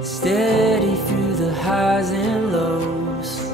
Steady through the highs and lows.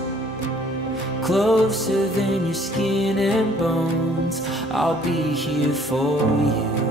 Closer than your skin and bones. I'll be here for you.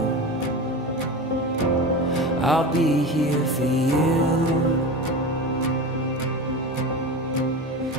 I'll be here for you.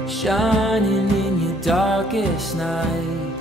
Shining in your darkest night.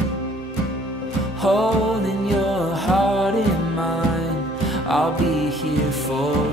Holding your heart in mine. I'll be here for you.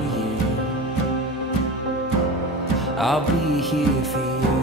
I'll be here for you.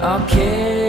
I'll carry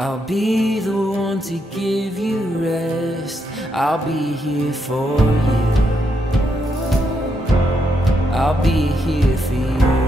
I'll be the one to give you rest. I'll be here for you. I'll be here for you.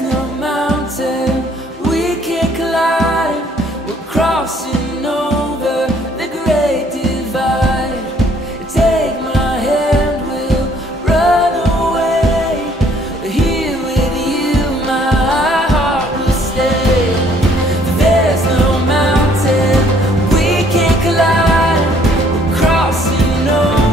No mountain we can't climb. We're crossing over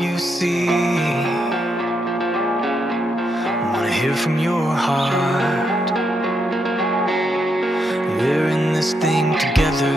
you see. I Wanna hear from your heart. We're in this thing together.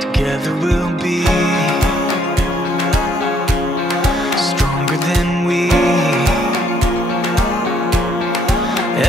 Together we'll be stronger than we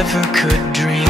ever could dream.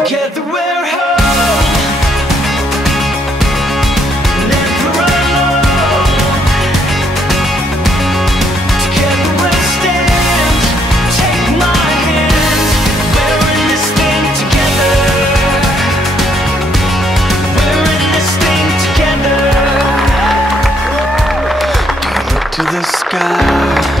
to the sky.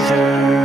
together